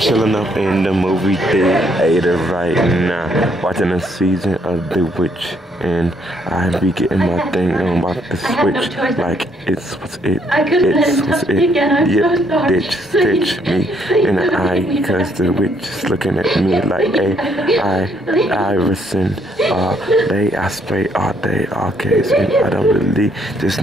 chilling up in the movie theater right now, watching a season of The Witch, and I be getting my thing on about the switch, like it's what's it, I couldn't let it's him what's touch me it, again. I'm yep, so sorry. ditch, Please, stitch me please in the don't eye, cause the witch is looking at me like, a I I, I rescind all day, I spray all day, all case, and I don't really just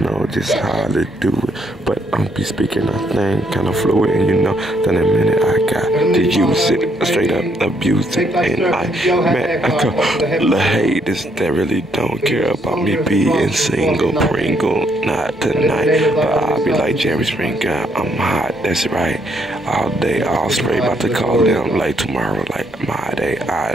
know just how to do it, but I'm be speaking a thing kind of fluid, and you know, then a minute I got to use it, straight up abuse it, and I met a couple of haters that really don't care about me being single, Pringle, not tonight, but uh, I'll be like Jerry Springer, I'm hot, that's right, all day, all spray, about to call them like tomorrow, like my day, I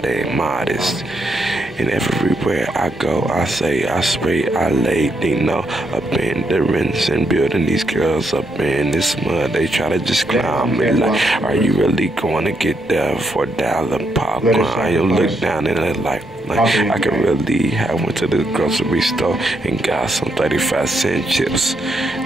day, modest, and everywhere I go, I say, I spray, I lay, they know, up in the rinse and building these girls up in this mud, they try to just climb me like, are you really going to get there for a dollar? Popcorn? I look down and it like, like I could really have went to the grocery store and got some 35 cent chips.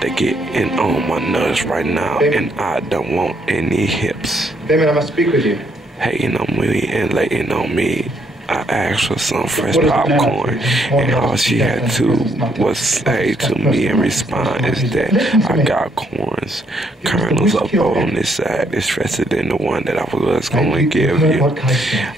They get in on my nerves right now, and I don't want any hips. Damon, I must speak with you. Hating on me and laying on me. I asked for some fresh popcorn, and all she had to was say to me in response is that I got corns, kernels up on this side, it's fresher than the one that I was going to give you.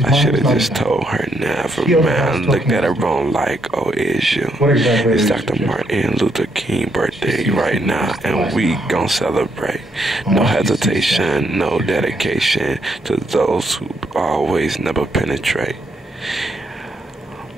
I should have just told her never, man. Looked at her wrong like, oh, is you? It's Dr. Martin Luther King birthday right now, and we gon' celebrate. No hesitation, no dedication to those who always never penetrate.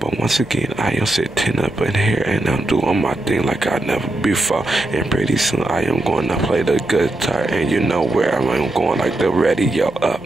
But once again, I am sitting up in here and I'm doing my thing like I never before. And pretty soon I am going to play the guitar. And you know where I am going, like the radio up.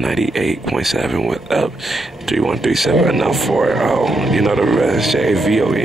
98.7 with up. 3137 up 40. You know the rest. J-V-O-N-H-U-N-T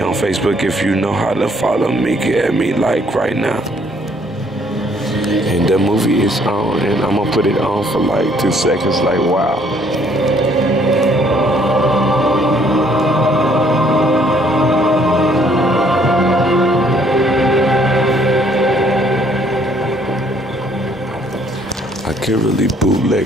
on Facebook. If you know how to follow me, get me like right now. And the movie is on, and I'm gonna put it on for like two seconds. Like, wow.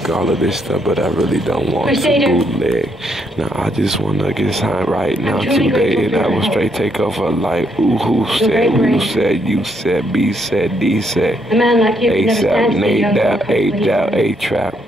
Bootleg all of this stuff, but I really don't want to bootleg. Now I just want to get signed right now. today, and I will straight take over like ooh who said, who said, you said, B said, D said, A man like you can never ASAP, Nate Dap, A. Dap, A Trap.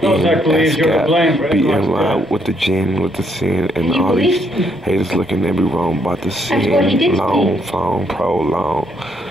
Those that believes you're to for any Be in loss of line with the gin, with the sin, and all these haters looking at me wrong about the what he sin. did Long phone, prolong.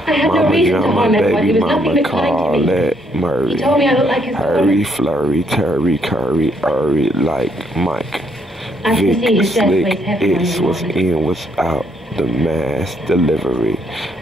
I Mama reason to John, my harm anyone. He baby mama, but call me. it Murray. He told me I looked like his Hurry, flurry, turry, curry, hurry, like Mike. I Vic, slick, weighs heavy on it's what's in, what's out. The mass delivery,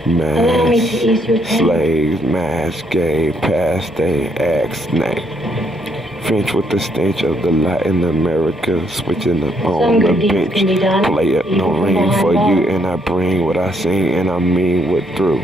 Allow me to ease your mass slaves, mass gay, past day, axe name. French with the stench of the Latin America, switching up on the bench. can be done, Play it, no rain for you, and I bring what I sing, and I mean withdrew.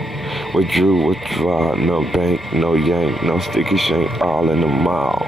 Withdrew, withdraw, no bank, no yank, no sticky shank, all in the mall.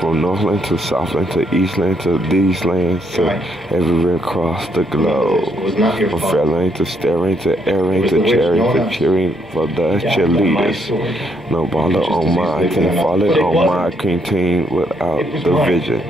From Northland to Southland to Eastland to these lands to everywhere across the globe. It was not your From failing to staring to airing to cheering to cheering for oh the cheerleaders. No baller on my team, falling on my team without the vision.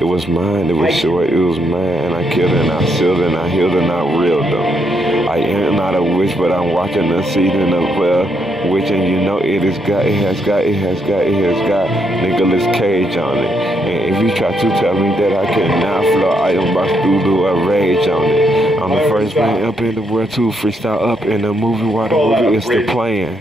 It was mine, it was sure it was mine, and I killed and I sealed and I healed and I reeled them. I am not a witch, but I'm watching the season of a witch, and you know it has got, it has got, it has got, it has got Nicolas Cage on it. And if you try to tell me that I cannot flow, I am about to do a rage on it. I'm the first man up in the world to freestyle up in the movie while the movie is still playing.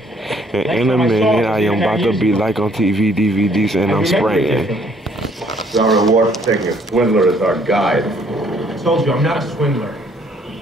And in a minute, I am about to be like on TV, DVDs, and I'm spraying. It's our reward for taking a swindler as our guide. I told you, I'm not a swindler.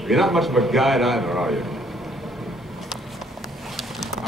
You're not much of a guide either, are you?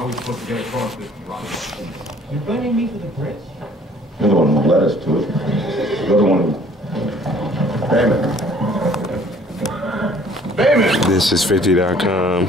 How are we supposed to get across this, Ronnie? You're blaming me for the bridge? You're the one who led us to it. You're the one who... Damon. Damon! This is 50.com.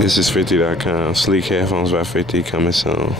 This is 50.com. Sleek headphones by 50 coming soon.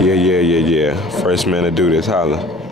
Yeah, yeah, yeah, yeah. First man to do this, holla.